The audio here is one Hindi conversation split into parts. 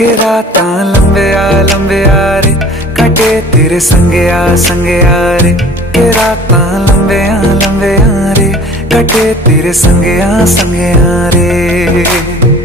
के राता लंबे आ लंबे आ रे कटे तेरे संगे आ संगे आ रे के राता लंबे आ लंबे आ रे कटे तेरे संगे आ संगे आ रे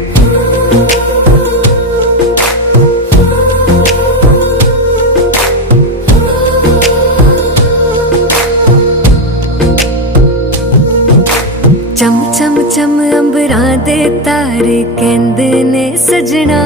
ਚਮ ਚਮ ਚਮ ਅੰਬਰਾਂ ਦੇ ਤਾਰੇ ਕਹਿੰਦੇ ਨੇ ਸਜਣਾ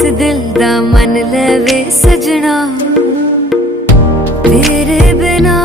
ਇਸ ਦਿਲ ਦਾ ਮਨ ਲਵੇ ਸਜਣਾ। ਤੇਰੇ ਬਿਨਾ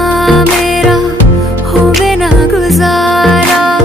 ਮੇਰਾ ਹੋਵੇ ਨਾ ਗੁਜ਼ਾਰਾ।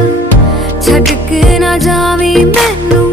ਛੱਡ ਕੇ ਨਾ ਜਾਵੀਂ ਮੈਨੂੰ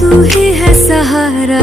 ਤੂੰ ਹੀ ਹੈ ਸਹਾਰਾ।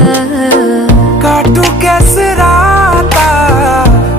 ਕਾਟੂ ਕੈਸੇ ਰਾਤਾ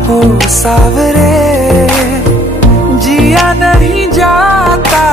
ਹੋ ਸਾਵਰੇ ਜੀਆ ਨਹੀਂ ਜਾਤਾ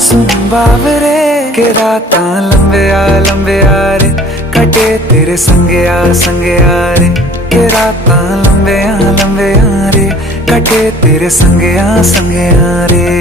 ਸੁਣ ਬਾਵਰੇ। ਕਿ ਰਾਤਾਂ ਲੰਬਿਆ ਲੰਬਿਆ ਰੇ कटे तेरे संगे आ संगे आ रे। के राता लंबे आ लंबे आ रे। कटे तेरे संगे आ संगे आ रे।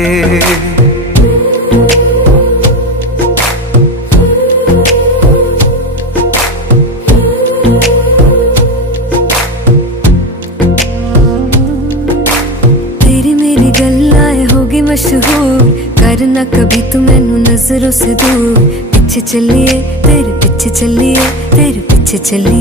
मशहूर। करना कभी तू मैनू नज़रों से दूर। पीछे चलिए तेरे पीछे चलिए तेरे पीछे चलिए।